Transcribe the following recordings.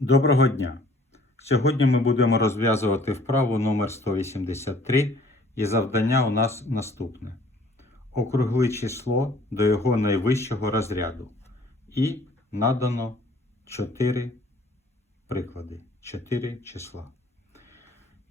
Доброго дня! Сьогодні ми будемо розв'язувати вправу номер 183 і завдання у нас наступне. Округли число до його найвищого розряду. І надано 4 приклади, 4 числа.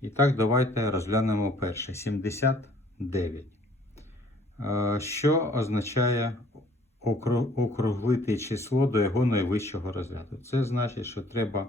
І так, давайте розглянемо перше. 79. Е, Що означає округлити число до його найвищого розряду? Це значить, що треба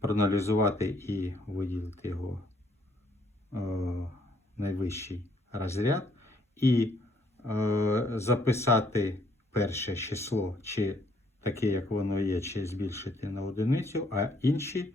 проаналізувати і виділити його е, найвищий розряд, і е, записати перше число, чи таке, як воно є, чи збільшити на одиницю, а інші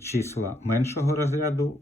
числа меншого розряду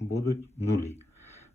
будуть нулі.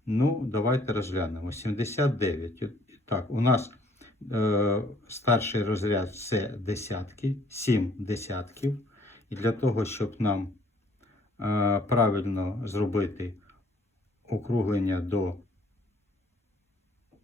Ну, давайте розглянемо. 79. Так, у нас старший розряд це десятки, 7 десятків. І для того, щоб нам е, правильно зробити округлення до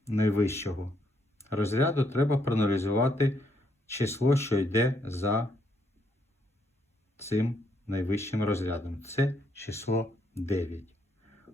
найвищого розряду, треба проаналізувати число, що йде за цим найвищим розрядом. Це число 9.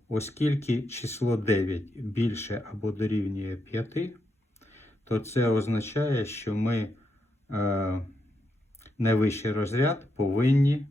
Оскільки число 9 більше або дорівнює 5, то це означає, що ми е, найвищий розряд повинні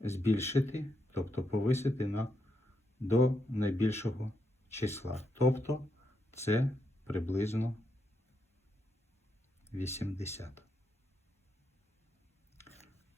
збільшити, тобто повисити на, до найбільшого числа. Тобто це приблизно 80.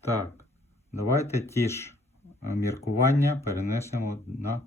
Так, давайте ті ж е, міркування перенесемо на,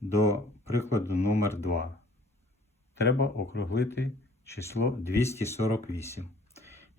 до прикладу номер 2. Треба округлити число 248.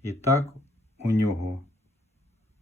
І так, у нього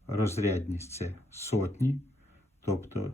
розрядність це сотні, тобто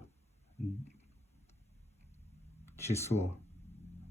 число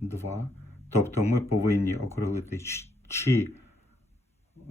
2. Тобто ми повинні округлити, чи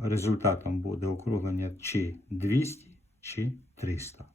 результатом буде округлення чи 200, чи 300.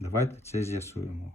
Давайте це з'ясуємо.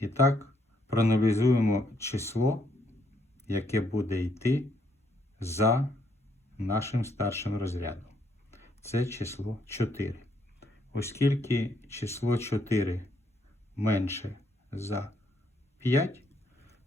І так, проаналізуємо число, яке буде йти за нашим старшим розрядом. Це число 4. Оскільки число 4 менше за 5,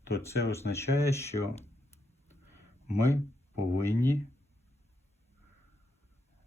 то це означає, що ми повинні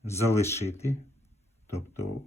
залишити, тобто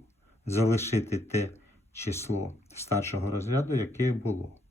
залишити те число старшого розряду, яке було.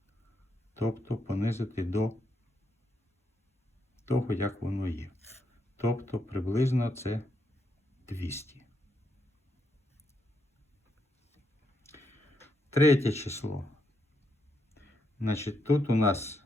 Тобто понизити до того, як воно є. Тобто приблизно це 200. Третє число. Значить, тут у нас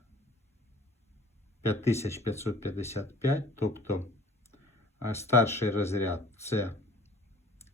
5555, тобто старший розряд це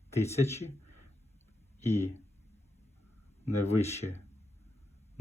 тисячі і найвище,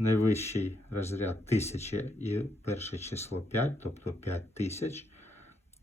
найвищий розряд 1000 і перше число 5, тобто 5000,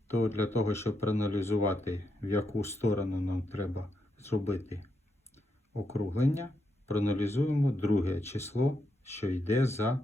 то для того, щоб проаналізувати, в яку сторону нам треба зробити округлення, проаналізуємо друге число, що йде за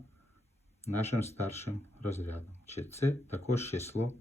нашим старшим розрядом. Чи це також число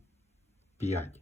5.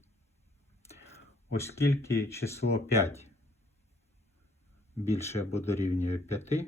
Оскільки число 5 більше або дорівнює 5,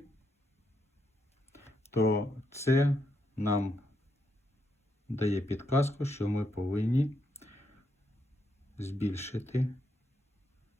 то це нам дає підказку, що ми повинні збільшити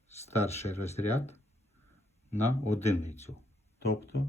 старший розряд на одиницю. Тобто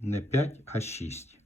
не 5, а 6.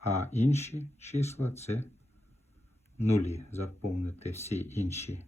А інші числа це нулі. Заповнити всі інші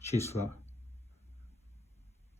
числа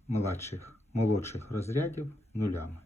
младших, молодших розрядів нулями.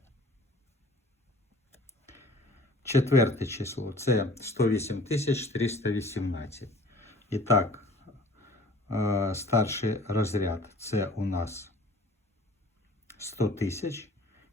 Четверте число це 108 318. І так, е, старший розряд це у нас 100 тисяч.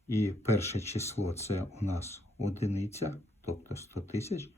І перше число це у нас одиниця, тобто 100 тисяч.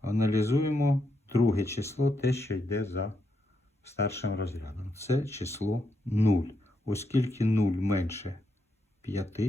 Аналізуємо друге число, те, що йде за старшим розрядом. Це число 0. Оскільки 0 менше 5,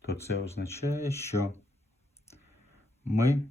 то це означає, що ми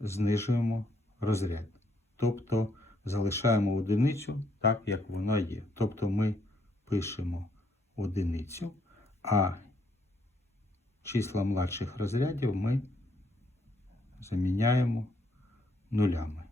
знижуємо розряд. Тобто залишаємо одиницю так, як вона є. Тобто ми пишемо одиницю, а числа младших розрядів ми заміняємо нулями.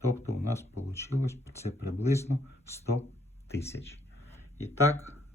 Тобто у нас вийшло це приблизно 100 тисяч. І так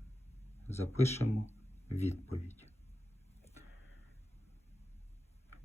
запишемо відповідь.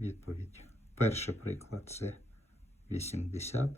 Відповідь. Перший приклад це 80.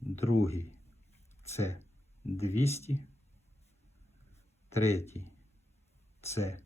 Другий це 200. Третій це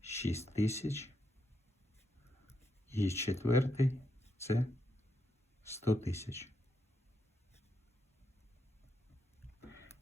6 тисяч. І четвертий це 100 тисяч.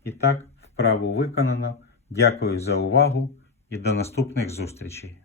І так, вправо виконано. Дякую за увагу і до наступних зустрічей.